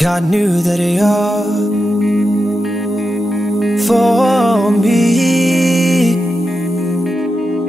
God knew that you're for me.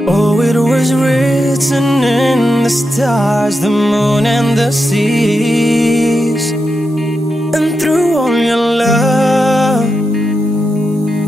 Oh, it was written in the stars, the moon, and the seas. And through all your love,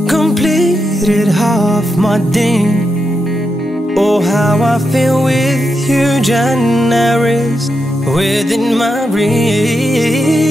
completed half my deen. Oh, how I feel with you, Jannah's within my reach.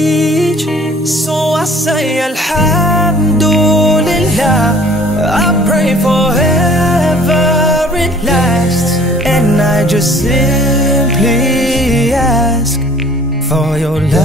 Say, Alhamdulillah. I pray forever it lasts, and I just simply ask for your love,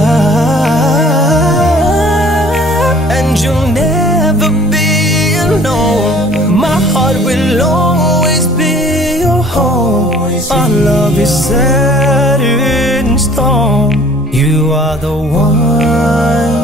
and you'll never be alone. My heart will always be your home. Our love is set in stone. You are the one,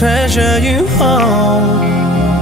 treasure you hold.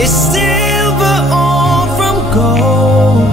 It's silver or from gold.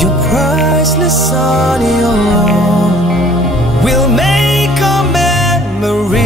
You're priceless on your own. We'll make our memories.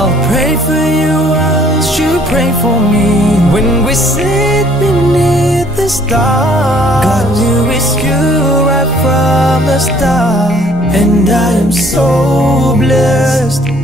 I'll pray for you whilst you pray for me. When we sit beneath the stars, God knew it's you right from the start. And I am so blessed.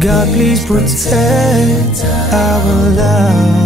God, please protect our love.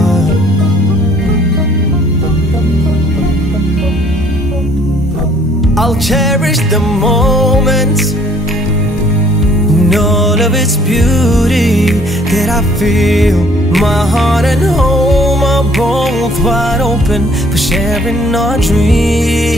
I'll cherish the moments and all of its beauty that I feel. My heart and home are both wide open for sharing our dreams.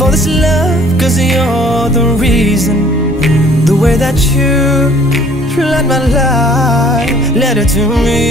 For this love, cause you're the reason. The way that you let my life, let it to me.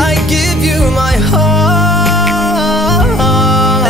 I give you my heart,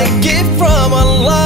a gift from Allah.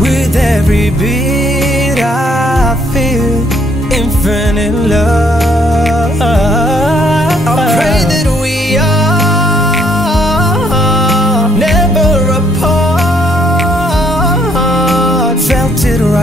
With every beat, I feel infinite love.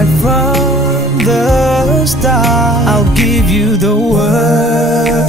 Right from the start. I'll give you the word.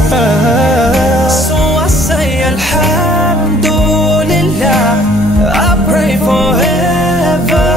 So I say Alhamdulillah. I pray forever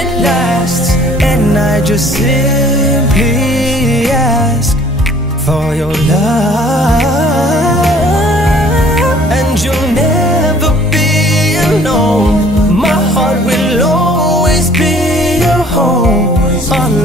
it lasts, and I just simply ask for your love,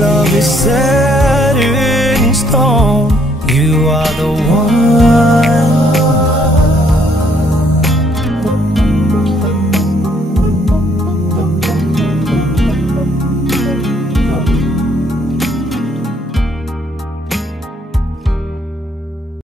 love is set in stone. You are the one.